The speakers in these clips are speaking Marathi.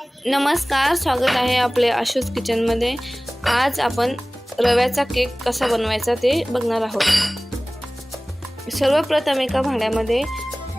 नमस्कार स्वागत आहे आपले अशोक किचनमध्ये. आज आपण रव्याचा केक कसा बनवायचा ते बघणार आहोत. सर्वप्रथम एका भांड्यामध्ये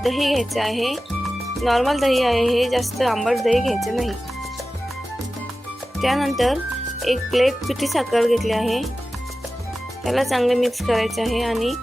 दही घ्यायचं आहे. नॉर्मल दही आहे हे जास्त आंबट दही घ्यायचं नाही. त्यानंतर एक प्लेट पिठी साखर घेतली आहे. त्याला चांगले मिक्स करायचं आहे आणि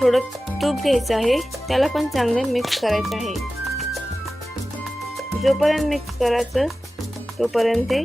थोडं तूप घ्यायचं आहे. त्याला पण चांगले मिक्स करायचं आहे. जोपर्यंत मिक्स करायचं तोपर्यंत ते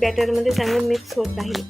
बॅटरमध्ये चांगलं मिक्स होत नाही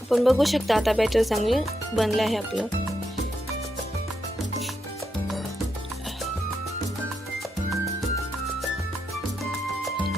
आपण बघू शकता आता बॅटर चांगलं बनलं आहे आपलं.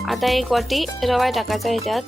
आता एक वाटी रवा टाकायचा आहे त्यात.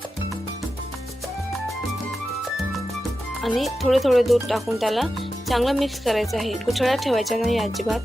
आणि थोडे थोडे दूध टाकून त्याला चांगलं मिक्स करायचं आहे. गुठळ्या ठेवायचा नाही अजिबात.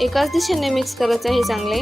एकाच दिशेने मिक्स करायचं आहे चांगले.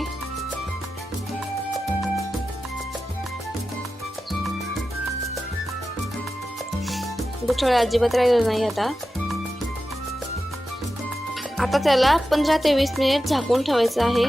गुठळे अजिबात राहिलं नाही आता. आता त्याला पंधरा ते वीस मिनिट झाकून ठेवायचं आहे.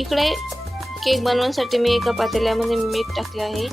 इकडे केक बनवण्यासाठी मी एका पातेल्यामध्ये मीठ टाकले आहे.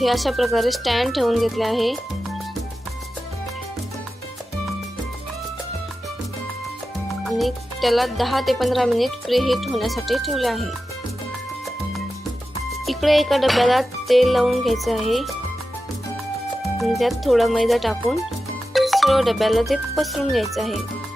हे अशा प्रकारे स्टँड ठेवून घेतले आहे. आणि त्याला दहा ते पंधरा मिनिट प्रीहीट होण्यासाठी ठेवले आहे. इकडे एका डब्याला तेल लावून घ्यायचं आहे. आणि त्यात थोडा मैदा टाकून सर्व डब्याला ते पसरून घ्यायचं आहे.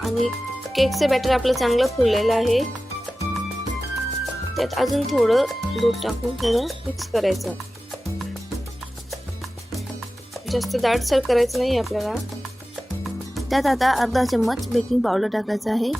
आणि केकचं बॅटर आपलं चांगलं फुललेलं आहे. त्यात अजून थोडं दूध टाकून थोडं मिक्स करायचं. जास्त दाटसर करायचं नाही आपल्याला. त्यात आता अर्धा चम्मच बेकिंग पावडर टाकायचं आहे.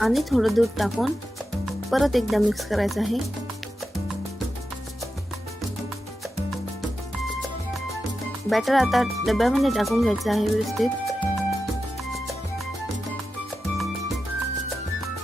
आणि थोडं दूध टाकून परत एकदा मिक्स करायचं आहे. बॅटर आता डब्यामध्ये टाकून घ्यायचं आहे व्यवस्थित.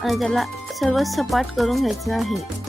आणि त्याला सर्व सपाट करून घ्यायचं आहे.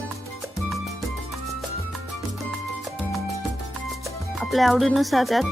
आपल्या आवडीनुसार त्यात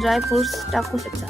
ड्रायफ्रुट्स टाकू शकता.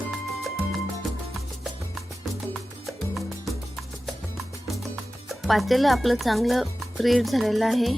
पातेलं आपलं चांगलं प्रेट झालेलं आहे.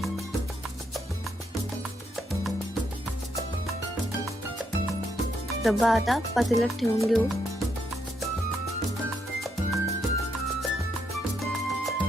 डब्बा आता पातेल्यात ठेवून घेऊ.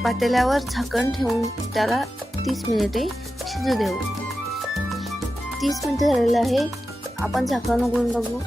पातेल्यावर झाकण ठेवून त्याला तीस मिनिटे शिजू देऊ. तीस मिनिटे झालेलं आहे. आपण झाकण उघडून बघू.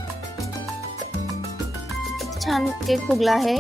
छान केक फुगला आहे.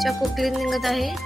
चाकू निघत आहे.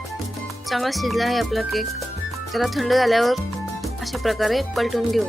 चांगला शिजला आहे आपला केक. त्याला थंड झाल्यावर अशा प्रकारे पलटून घेऊ.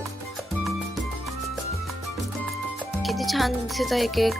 किती छान दिसत आहे केक.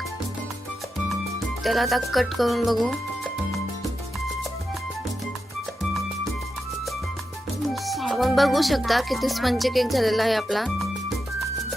त्याला आता कट करून बघू. आपण बघू शकता किती स्पंजी केक झालेला आहे आपला.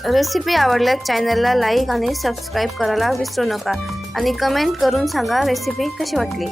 रेसिपी आवडल्यास चॅनलला लाईक आणि सबस्क्राईब करायला विसरू नका. आणि कमेंट करून सांगा रेसिपी कशी वाटली.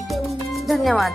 धन्यवाद.